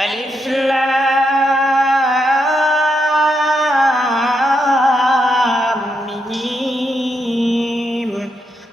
ألف لام ميم.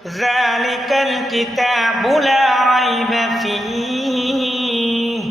ذلك الكتاب لا ريب فيه.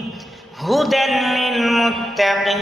هدى للمتقين.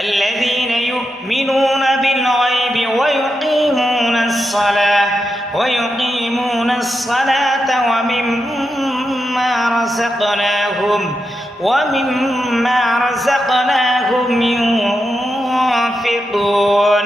الذين يؤمنون بالغيب ويقيمون الصلاة ويقيمون الصلاة ومما رزقناهم ومما رزقناهم ينفقون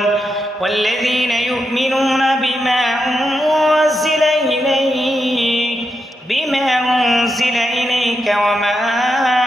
والذين يؤمنون بما أنزل إليك بما أنزل إليك وما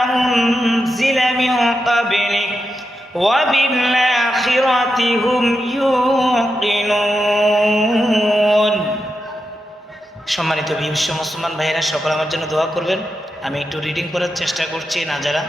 أنزل من قبلك وبالآخرة هم يوقنون সম্মানিত বিশ্ব মুসলমান ভাইয়েরা সকল আমার জন্য দোয়া করবেন আমি একটু রিডিং করার চেষ্টা করছি না যারা।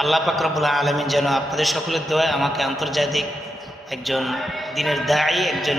আল্লাহ পাকরবুল্লাহ আলমিন যেন আপনাদের সকলের দোয়ায় আমাকে আন্তর্জাতিক একজন দিনের দায়ী, একজন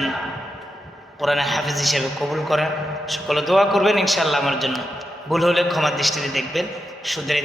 কোরআনে হাফিজ হিসেবে কবুল করেন। সকলে দোয়া করবেন ইনশাআল্লাহ আমার জন্য। ভুল হলে ক্ষমার দৃষ্টিতে দেখবেন।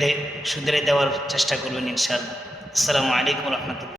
দে শুধরে দেওয়ার চেষ্টা করবেন ইনশাআল্লাহ। আসসালামু আলাইকুম রহমতুল্লাহ।